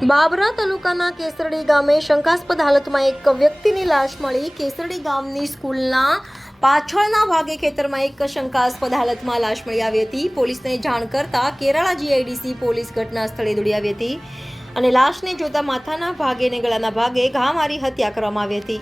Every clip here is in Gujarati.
બાબરા તાલુકાના કેસરડી ગામે શંકાસ્પદ હાલતમાં એક વ્યક્તિની લાશ મળી. કેસરડી ગામની સ્કૂલના પાછળના ભાગે ખેતરમાં એક શંકાસ્પદ હાલતમાં લાશ મળી આવી હતી. પોલીસને જાણ કરતા કેરાળા જીઆઈડીસી પોલીસ ઘટના સ્થળે દોડી આવી હતી અને લાશને જોતા માથાના ભાગે અને ગળાના ભાગે ઘા મારી હત્યા કરવામાં આવી હતી.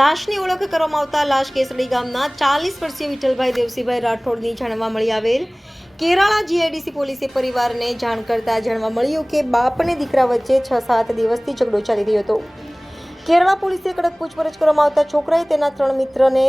લાશની ઓળખ કરવામાં આવતા લાશ કેસરડી ગામના ચાલીસ વર્ષીય વિઠ્ઠલભાઈ દેવસીભાઈ રાઠોડની જાણવા મળી આવેલ. કેરાળા જીઆઈડીસી પોલીસે પરિવારને જાણ કરતા જાણવા મળ્યું કે બાપ અને દીકરા વચ્ચે છ સાત દિવસથી ઝઘડો ચાલી રહ્યો હતો. કેરળા પોલીસે કડક પૂછપરછ કરવામાં આવતા છોકરાએ તેના ત્રણ મિત્રને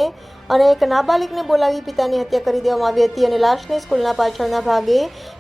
અને એક નાબાલિગને બોલાવી પિતાની હત્યા કરી દેવામાં આવી હતી અને લાશને સ્કૂલના પાછળના ભાગે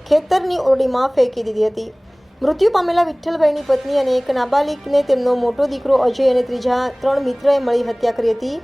ખેતરની ઓરડીમાં ફેંકી દીધી હતી. મૃત્યુ પામેલા વિઠ્ઠલભાઈની પત્ની અને એક નાબાલિગને તેમનો મોટો દીકરો અજય અને ત્રીજા ત્રણ મિત્રએ મળી હત્યા કરી હતી.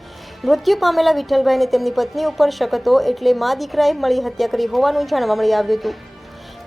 મૃત્યુ પામેલા વિઠ્ઠલભાઈને તેમની પત્ની ઉપર શક હતો એટલે મા દીકરાએ મળી હત્યા કરી હોવાનું જાણવા મળી આવ્યું હતું.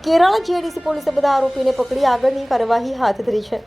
કેરળ જીઆઈડીસી પોલીસે બધા આરોપીને પકડી આગળની કાર્યવાહી હાથ ધરી છે.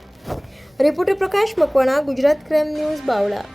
Reporter Prakash Makwana, Gujarat crime news, Bavla.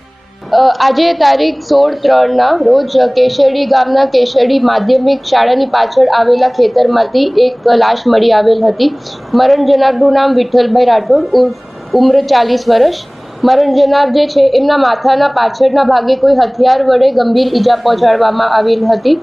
આજે તારીખ સોળ ત્રણના રોજ કેશરડી ગામના કેશરડી માધ્યમિક શાળાની પાછળ આવેલા ખેતરમાંથી એક લાશ મળી આવેલ હતી. મરણ જનારનું નામ વિઠ્ઠલભાઈ રાઠોડ ઉર્ફ ઉમ્ર ચાલીસ વર્ષ. મરણ જનાર જે છે, એમના માથાના પાછળના ભાગે કોઈ હથિયાર વડે ગંભીર ઈજા પહોંચાડવામાં આવેલ હતી.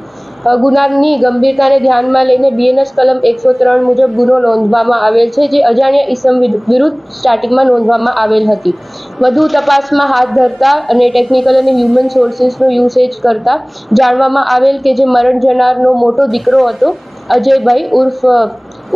ગુનાની ગંભીરતાને ધ્યાનમાં લઈને બીએનએસ કલમ એકસો ત્રણ મુજબ ગુનો નોંધવામાં આવેલ છે, જે અજાણ્યા ઈસમ વિરુદ્ધ સ્ટાર્ટિંગમાં નોંધવામાં આવેલ હતી. વધુ તપાસમાં હાથ ધરતા અને ટેકનિકલ અને હ્યુમન સોર્સિસનો યુસેજ કરતા જાણવામાં આવેલ કે જે મરણ જનારનો મોટો દીકરો હતો, અજયભાઈ ઉર્ફ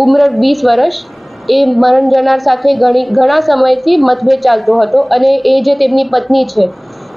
ઉંમર વીસ વર્ષ, એ મરણ જનાર સાથે ઘણી ઘણા સમયથી મતભેદ ચાલતો હતો અને એ જે તેમની પત્ની છે,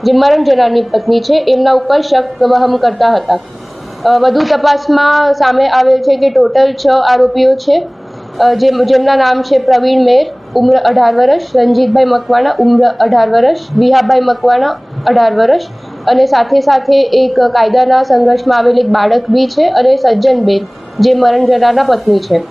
જે મરણ જનારની પત્ની છે, એમના ઉપર શક વહમ કરતા હતા. વધુ તપાસમાં સામે આવેલ છે કે ટોટલ છ આરોપીઓ છે. જેમના નામ છે પ્રવીણ મેર, ઉમ્ર અઢાર વર્ષ, રંજીતભાઈ મકવાણા, ઉમ્ર અઢાર વર્ષ વિહાભાઈ મકવાણા, અઢાર વર્ષ અને સાથે સાથે એક કાયદાના સંઘર્ષમાં આવેલ એક બાળક બી છે અને સજ્જનબેન જે મરણ જનારના પત્ની છે.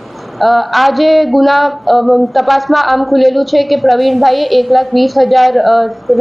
આ જે ગુના તપાસમાં આમ ખુલેલું છે કે પ્રવીણભાઈએ એક લાખ વીસ હજાર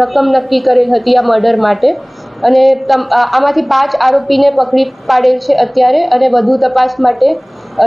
રકમ નક્કી કરેલ હતી આ મર્ડર માટે. અને તમ- આમાંથી પાંચ આરોપીને પકડી પાડેલ છે અત્યારે અને વધુ તપાસ માટે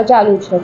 ચાલુ છે.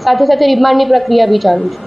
સાથે સાથે રિમાન્ડની પ્રક્રિયા બી ચાલુ છે.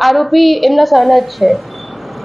આરોપી એમના સન જ છે.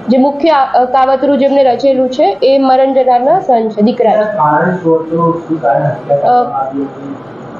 જે મુખ્ય કાવતરું જેમને રચેલું છે એ મરણ જનારના સન છે દીકરા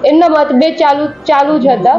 એમના મતભેદ ચાલુ ચાલુ જ હતા.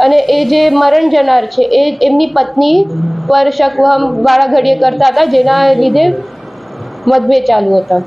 અને એ જે મરણ જનાર છે એ એમની પત્ની પર શકવા વાળા ઘડીએ કરતા હતા જેના લીધે મતભેદ ચાલુ હતા.